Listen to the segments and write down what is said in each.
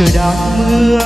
trời đang mưa.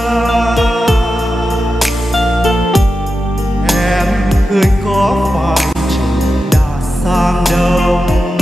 Em cười có phải trời đã sang đông?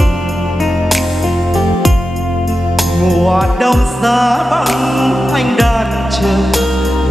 Mùa đông giá băng, anh đàn chờ.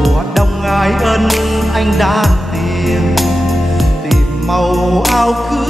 Mùa đông ai ân, anh đàn tìm tìm màu áo cưới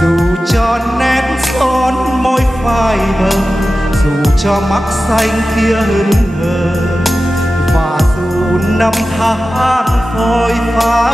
dù cho nét son môi phai mờ dù cho mắt xanh kia hững hờ, và dù năm tháng phôi pha.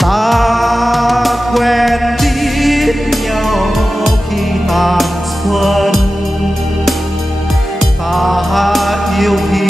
Ta quen biết nhau khi tàn xuân. Ta yêu khi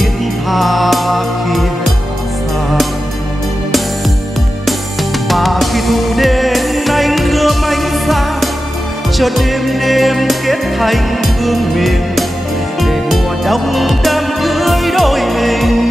cho đêm đêm kết thành hương mềm để mùa đông đám cưới đôi mình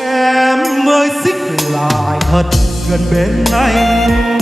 em mới xích lại thật gần bên anh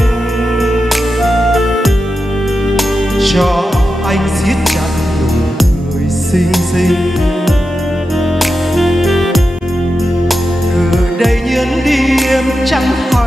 cho anh siết chặt nụ cười xinh xinh từ đây nhiên đi em chẳng hỏi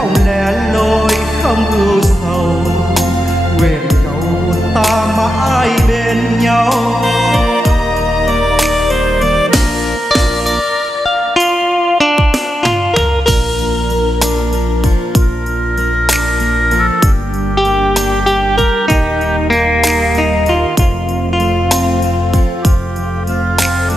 không lẻ loi không ưu sầu. Nguyện cầu ta mãi bên nhau.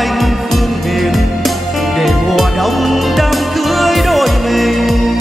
Anh phương miền để mùa đông đám cưới đôi mình.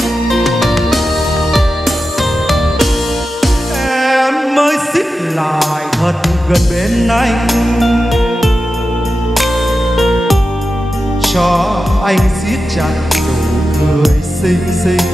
Em mới xích lại thật gần bên anh. Cho anh siết chặt nụ cười xinh xinh.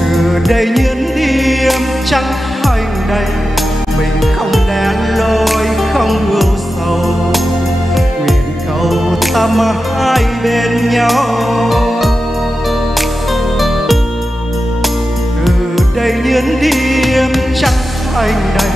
Từ đây nhấn đi em mà hai bên nhau. Từ đây nhấn đi em chắc anh đây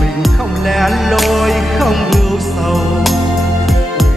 mình không lẻ loi, không ưu sầu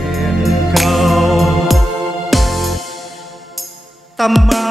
nguyện cầu tâm mãi